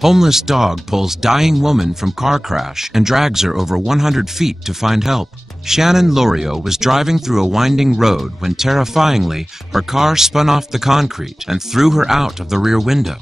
Homeless dog pulls dying woman from car crash and drags her over 100 feet to find help. Shannon Lorio was driving through a winding road when terrifyingly her car spun off the concrete and threw her out of the rear window.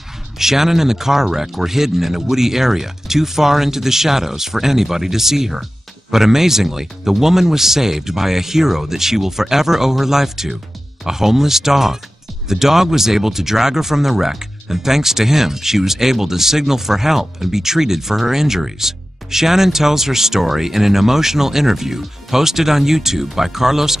Shannon and the car wreck were hidden in a woody area, too far into the shadows for anybody to see her. But amazingly, the woman was saved by a hero that she will forever owe her life to a homeless dog. The dog was able to drag her from the wreck, and thanks to him, she was able to signal for help and be treated for her injuries. Shannon tells her story in an emotional interview posted on YouTube by Carlos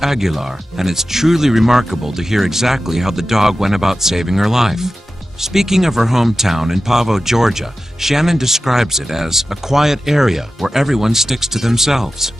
Aguilar, and it's truly remarkable to hear exactly how the dog went about saving her life. Speaking of her hometown in Pavo, Georgia, Shannon describes it as a quiet area where everyone sticks to themselves.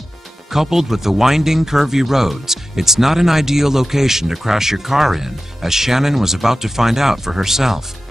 Coupled with the winding, curvy roads, it's not an ideal location to crash your car in, as Shannon was about to find out for herself.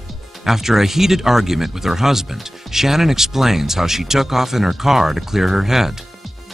After a heated argument with her husband, Shannon explains how she took off in her car to clear her head.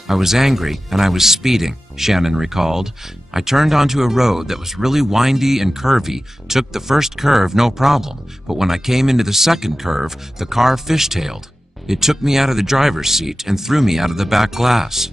I was angry and I was speeding, Shannon recalled. I turned onto a road that was really windy and curvy, took the first curve no problem, but when I came into the second curve, the car fishtailed. It took me out of the driver's seat and threw me out of the back glass.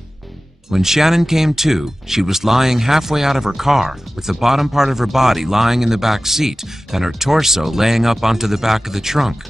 When Shannon came to, she was lying halfway out of her car, with the bottom part of her body lying in the back seat and her torso laying up onto the back of the trunk.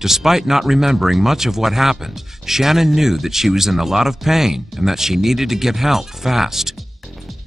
Despite not remembering much of what happened, Shannon knew that she was in a lot of pain and that she needed to get help fast.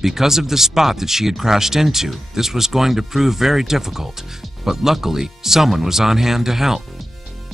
Because of the spot that she had crashed into, this was going to prove very difficult, but luckily, someone was on hand to help.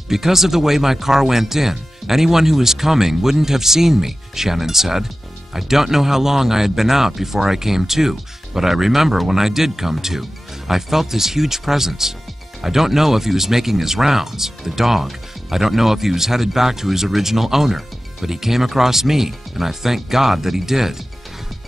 Because of the way my car went in, anyone who was coming wouldn't have seen me, Shannon said. I don't know how long I had been out before I came to, but I remember when I did come to. I felt this huge presence. I don't know if he was making his rounds, the dog. I don't know if he was headed back to his original owner, but he came across me, and I thank God that he did.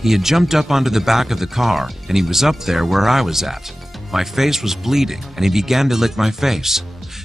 He had jumped up onto the back of the car, and he was up there where I was at. My face was bleeding, and he began to lick my face.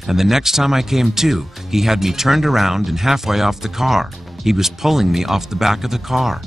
And the next time I came to, he had me turned around and halfway off the car. He was pulling me off the back of the car.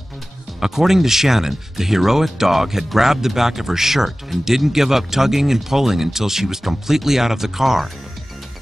According to Shannon, the heroic dog had grabbed the back of her shirt and didn't give up tugging and pulling until she was completely out of the car.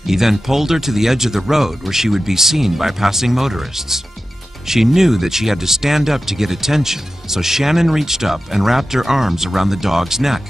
He then pulled her to the edge of the road where she would be seen by passing motorists. She knew that she had to stand up to get attention, so Shannon reached up and wrapped her arms around the dog's neck.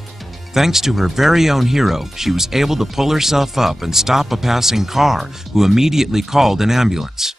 Thanks to her very own hero, she was able to pull herself up and stop a passing car, who immediately called an ambulance.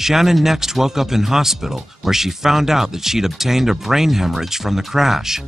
Shannon next woke up in hospital where she found out that she'd obtained a brain hemorrhage from the crash.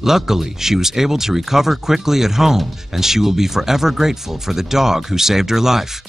Luckily, she was able to recover quickly at home and she will be forever grateful for the dog who saved her life.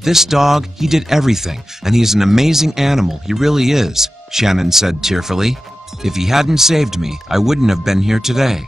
This dog, he did everything, and he's an amazing animal, he really is, Shannon said tearfully. If he hadn't saved me, I wouldn't have been here today.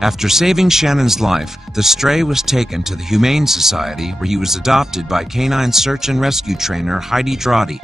After saving Shannon's life, the stray was taken to the Humane Society where he was adopted by canine search and rescue trainer Heidi Drotty.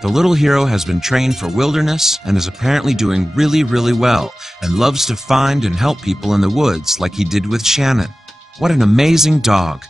The little hero has been trained for wilderness and is apparently doing really, really well and loves to find and help people in the woods like he did with Shannon. What an amazing dog!